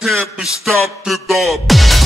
can't be stopped at all.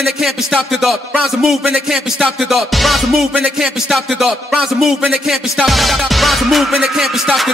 moving, they can't be stopped at all. Rhymes are moving. They can't be stopped at all. Rhymes are moving. They can't be stopped at all. Rhymes are moving. They can't be stopped. Rhymes a movement are can't be stopped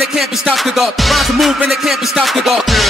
it can't be stopped at all. Rhymes are moving. They can't be stopped at all.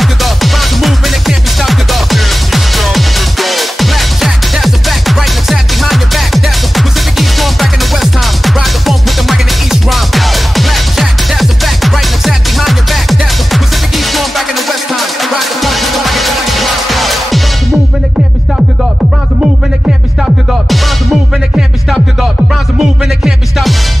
and they can't be stopped.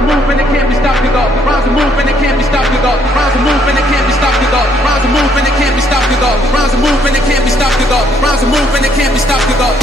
a movement that can't be stopped at all. Rounds a movement that can't be stopped at all. Rounds a movement that can't be stopped at all. Rounds a movement that can't be stopped at all. Rounds a movement that can't be stopped at all. Rounds a movement that can't be stopped at all.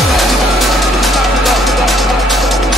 Stop it up.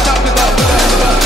Stop it up. Stop.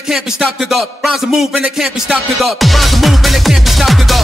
Can't be stopped at all. Rounds that can't be can't be stopped at all. Rounds a movement that can't be stopped at all.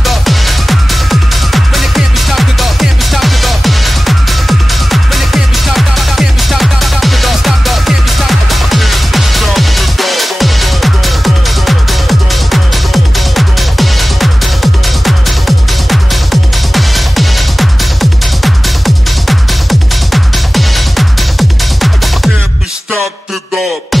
knock the dog.